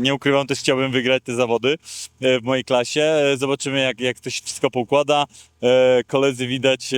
nie ukrywam, też chciałbym wygrać te zawody e, w mojej klasie. E, Zobaczymy, jak, jak to się wszystko poukłada. E, Koledzy widać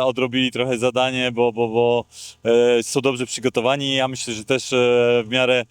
odrobili trochę zadanie, bo, bo, bo są dobrze przygotowani. Ja myślę, że też w miarę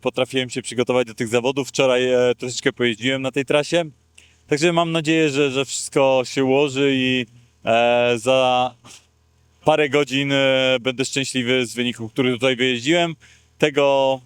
potrafiłem się przygotować do tych zawodów. Wczoraj troszeczkę pojeździłem na tej trasie. Także mam nadzieję, że, że wszystko się ułoży i za parę godzin będę szczęśliwy z wyniku, który tutaj wyjeździłem. Tego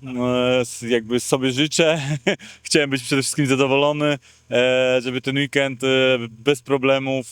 e, jakby sobie życzę. Chciałem być przede wszystkim zadowolony, e, żeby ten weekend e, bez problemów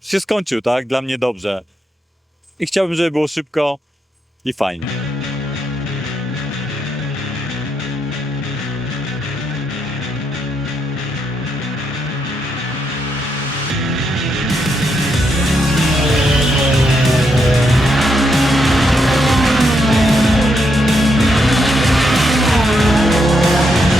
się skończył, tak? Dla mnie dobrze. I chciałbym, żeby było szybko i fajnie.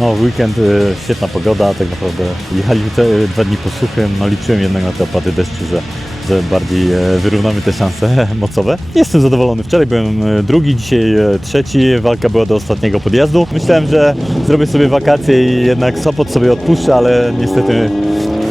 No, weekend, y, świetna pogoda, tak naprawdę jechaliśmy te, y, dwa dni po suchym, no liczyłem jednak na te opady deszczu, że, że bardziej e, wyrównamy te szanse mocowe. Jestem zadowolony, wczoraj byłem e, drugi, dzisiaj e, trzeci, walka była do ostatniego podjazdu. Myślałem, że zrobię sobie wakacje i jednak Sopot sobie odpuszczę, ale niestety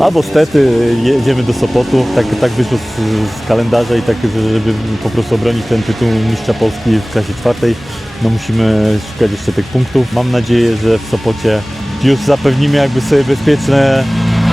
Albo stety jedziemy do Sopotu, tak, tak wyszło z, z kalendarza i tak, żeby po prostu obronić ten tytuł mistrza Polski w klasie czwartej, no musimy szukać jeszcze tych punktów. Mam nadzieję, że w Sopocie już zapewnimy jakby sobie bezpieczne,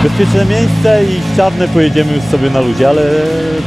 bezpieczne miejsce i Czarne pojedziemy już sobie na luzie, ale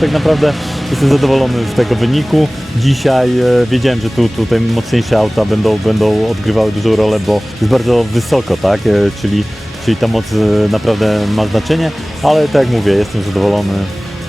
tak naprawdę jestem zadowolony z tego wyniku. Dzisiaj e, wiedziałem, że tu, tutaj mocniejsze auta będą, będą odgrywały dużą rolę, bo jest bardzo wysoko, tak, e, czyli czyli ta moc e, naprawdę ma znaczenie, ale tak jak mówię, jestem zadowolony,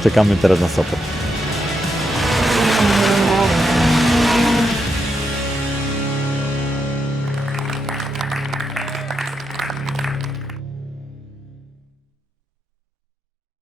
czekamy teraz na Sopot.